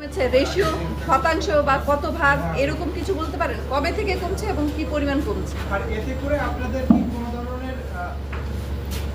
কমেছে রেশিও শতাংশ বা কত ভাগ এরকম কিছু বলতে পারেন? কবে থেকে কমছে এবং কি পরিমাণ কমছে? আর এতে করে আপনাদের কি কোনো ধরনের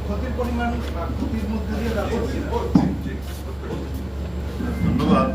ক্ষতির পরিমাণ ক্ষতির মধ্যে দিয়ে ধন্যবাদ।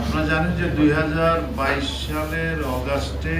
আপনারা জানেন যে দুই হাজার বাইশ সালের অগাস্টে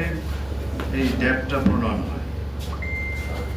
এই ড্যাবটা প্রণয়ন হয়।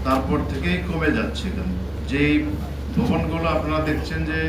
তারপর থেকেই কমে যাচ্ছে যেই ভবনগুলো আপনারা দেখছেন যে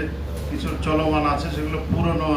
কিছু চলমান আছে, সেগুলো পুরনো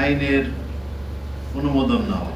আইনের অনুমোদন নেওয়া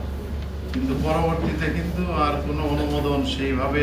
কিন্তু পরবর্তীতে কিন্তু আর কোনো অনুমোদন সেইভাবে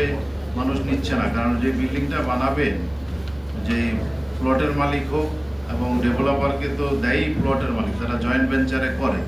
মানুষ নিচ্ছে না। কারণ যে বিল্ডিংটা বানাবেন যে প্লটের মালিক হোক এবং ডেভেলপারকে তো দেয়ই প্লটের মালিক, তারা জয়েন্ট ভেঞ্চারে করে।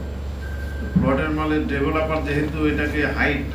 প্লটের মালিক ডেভেলপার যেহেতু এটাকে হাইট,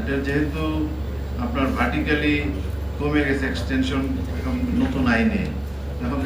এটা যেহেতু আপনার ভার্টিক্যালি কমে গেছে, এক্সটেনশন, এখন নতুন আইনে। এখন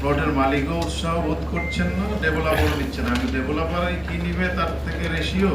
প্লটের মালিকও উৎসাহ বোধ করছেন না ডেভেলপারও নিচ্ছে না। আমি ডেভেলপারে কি নিবে তার থেকে রেশিও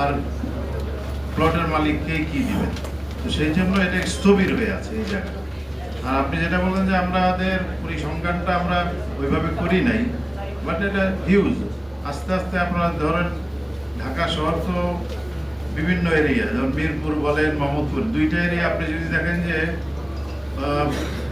আর প্লটের মালিককে কি দিবে? তো সেই জন্য এটা স্থবির হয়ে আছে এই জায়গাটা। আর আপনি যেটা বললেন যে আমাদের পরিসংখ্যানটা আমরা ওইভাবে করি নাই বাট এটা হিউজ আস্তে আস্তে আপনারা ধরেন ঢাকা শহর তো বিভিন্ন এরিয়া যেমন মিরপুর বলেন, মোহাম্মদপুর, দুইটা এরিয়া আপনি যদি দেখেন যে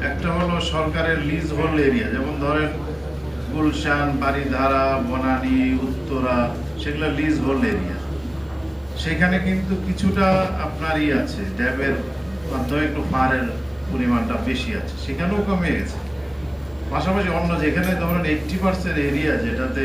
একটা হলো সরকারের লিজ হোল্ড এরিয়া, যেমন ধরেন গুলশান বাড়িধারা বনানী, উত্তরা, সেগুলো লিজ হোল এরিয়া। সেখানে কিন্তু কিছুটা আপনার ই আছে ড্যাবের মাধ্যমে একটু পাহাড়ের পরিমাণটা বেশি আছে, সেখানেও কমে গেছে। পাশাপাশি অন্য যেখানে ধরেন এইটটি পার্সেন্ট এরিয়া যেটাতে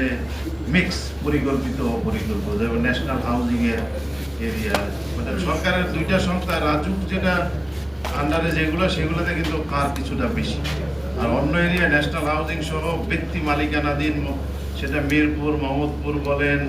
মিক্স পরিকল্পিত অপরিকল্পিত, যেমন ন্যাশনাল হাউজিংয়ের এরিয়া মানে সরকারের দুইটা সংস্থা, রাজুক যেটা আন্ডারে যেগুলো, সেগুলোতে কিন্তু কার কিছুটা বেশি আর অন্য এরিয়া, ন্যাশনাল হাউজিং সহ ব্যক্তি মালিকানাধীন সেটা মিরপুর, মোহাম্মদপুর বলেন,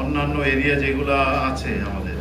অন্যান্য এরিয়া যেগুলো আছে আমাদের,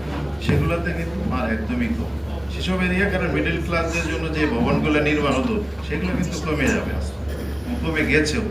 সেগুলোতে কিন্তু মার একদমই কম সেসব এরিয়া কারণ মিডল ক্লাসদের জন্য যে ভবনগুলো নির্মাণ হতো, সেগুলো কিন্তু কমে যাবে। কমে গেছেও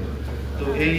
তো এই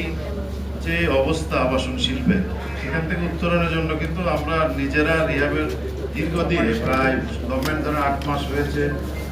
যে অবস্থা আবাসন শিল্পের, সেখান থেকে উত্তরণের জন্য কিন্তু আমরা নিজেরা রিহাবের দীর্ঘদিন প্রায় গভর্নমেন্ট ধরে আট মাস হয়েছে।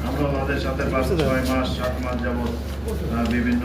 আমরা ওনাদের সাথে পাঁচ ছয় মাস সাত মাস আহ, বিভিন্ন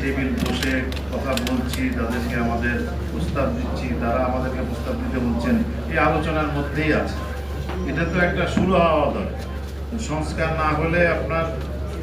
টেবিল বসে কথা বলছি তাদেরকে আমাদের প্রস্তাব দিচ্ছি তারা আমাদেরকে প্রস্তাব দিতে বলছেন। এই আলোচনার মধ্যেই আছে। এটা তো একটা শুরু হওয়া দরকার। সংস্কার না হলে আপনার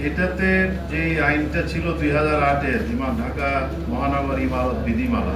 এটাতে যে আইনটা ছিল দুই হাজার আটের ঢাকা মহানগর ইমারত বিধিমালা,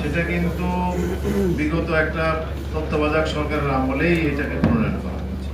সেটা কিন্তু বিগত একটা তত্ত্বাবধায়ক সরকারের আমলেই এটাকে প্রণয়ন করা হয়েছে।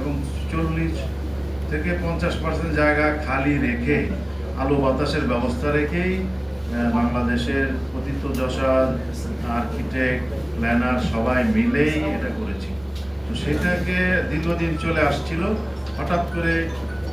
এবং চল্লিশ থেকে পঞ্চাশ পার্সেন্ট জায়গা খালি রেখে, আলো বাতাসের ব্যবস্থা রেখেই বাংলাদেশের পতিত যশাদ আর্কিটেক্ট প্ল্যানার সবাই মিলেই এটা করেছি। তো সেটাকে দীর্ঘদিন চলে আসছিল। হঠাৎ করে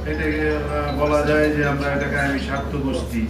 এটাকে বলা যায় যে আমরা এটাকে আমি স্বার্থ গোষ্ঠী।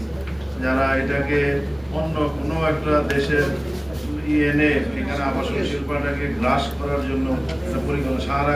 যারা এটাকে অন্য কোনো একটা দেশের ই এনে এখানে আবাসন শিল্পটাকে গ্রাস করার জন্য পরিকল্পনা, সারা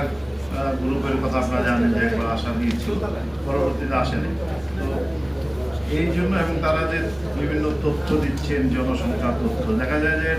গ্রুপের কথা আপনারা জানেন যে একবার আশা দিয়েছিল পরবর্তীতে আসেনি। তো এই জন্য এবং তারা যে বিভিন্ন তথ্য দিচ্ছেন, জনসংখ্যার তথ্য, দেখা যায় যে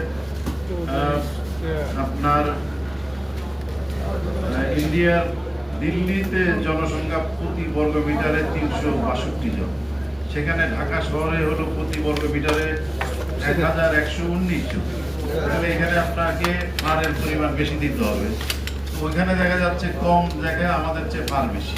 আপনার ইন্ডিয়ার দিল্লিতে জনসংখ্যা প্রতি বর্গ মিটারে তিনশো বাষট্টি জন। সেখানে ঢাকা শহরে হলো প্রতি বর্গ মিটারে এক হাজার একশো উনিশ জন। তাহলে এখানে আপনাকে ফারের পরিমাণ বেশি দিতে হবে। তো ওইখানে দেখা যাচ্ছে কম জায়গায় আমাদের চেয়ে ফার বেশি।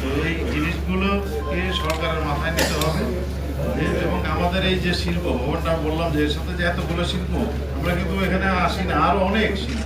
তো এই জিনিসগুলোকে সরকারের মাথায় নিতে হবে। এবং আমাদের এই যে শিল্প, ভবনটা বললাম যে এর সাথে যে এতগুলো শিল্প, আমরা কিন্তু এখানে আসি না। আরও অনেক শিল্প।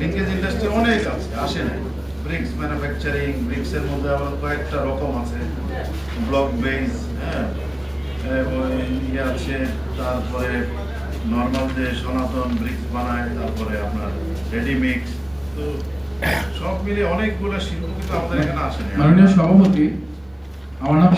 লিঙ্কেজ ইন্ডাস্ট্রি অনেক আছে, আসে না। ব্রিক্স ম্যানুফ্যাকচারিং ব্রিক্সের মধ্যে আবার কয়েকটা রকম আছে। ব্লক বেস হ্যাঁ? ইয়ে আছে, তারপরে নর্মাল যে সনাতন ব্রিক্স বানায়, তারপরে আপনার রেডিমিক্স তো সব মিলিয়ে অনেকগুলো শিল্প কিন্তু আমাদের এখানে আসে মাননীয় সভাপতি, আমার নাম